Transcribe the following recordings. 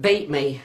Beat me.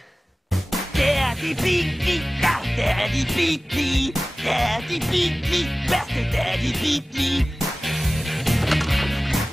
Daddy beat me, now daddy beat me, daddy beat me, bastard daddy beat me.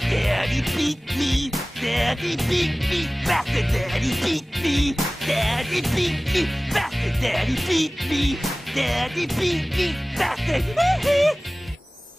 Daddy beat me, daddy beat me, bastard daddy beat me, daddy beat me, bastard daddy beat me, daddy beat me, bastard.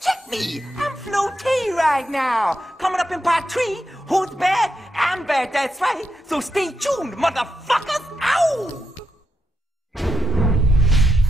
Check me, I'm Flo T right now. Coming up in part three, who's bad? I'm bad, that's right. So stay tuned, motherfuckers. Ow!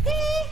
If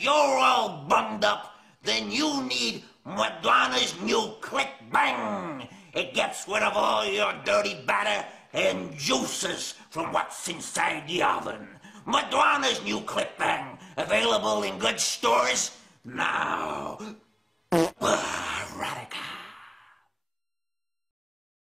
you're all bummed up, then you need Madonna's new Cillit Bang. It gets rid of all your dirty batter and juices from what's inside the oven. Madonna's new Cillit Bang, available in good stores now.